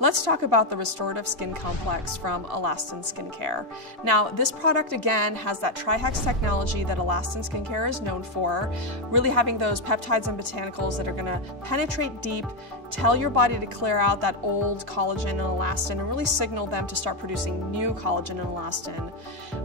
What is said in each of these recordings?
Let's talk about the Restorative Skin Complex from Alastin Skincare. Now, this product again has that Trihex technology that Alastin Skincare is known for, really having those peptides and botanicals that are going to penetrate deep, tell your body to clear out that old collagen and elastin, and really signal them to start producing new collagen and elastin.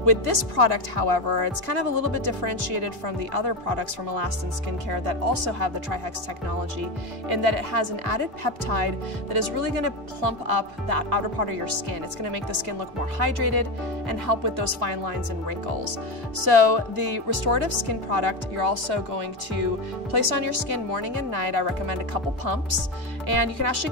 With this product, however, it's kind of a little bit differentiated from the other products from Alastin Skincare that also have the Trihex technology in that it has an added peptide that is really going to plump up that outer part of your skin. It's gonna make the skin look more hydrated and help with those fine lines and wrinkles. So the restorative skin product, you're also going to place on your skin morning and night. I recommend a couple pumps and you can actually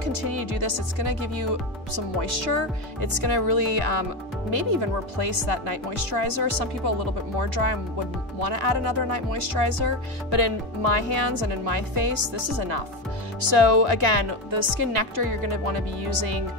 continue to do this. It's gonna give you some moisture. It's gonna really um, maybe even replace that night moisturizer. Some people a little bit more dry would want to add another night moisturizer, but in my hands and in my face, this is enough. So again, the Skin Nectar you're going to want to be using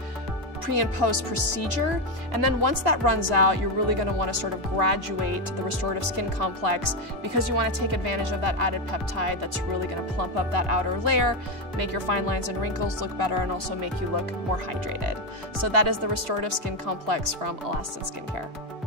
pre and post procedure. And then once that runs out, you're really going to want to sort of graduate to the restorative skin complex because you want to take advantage of that added peptide that's really going to plump up that outer layer, make your fine lines and wrinkles look better, and also make you look more hydrated. So that is the restorative skin complex from Alastin Skincare.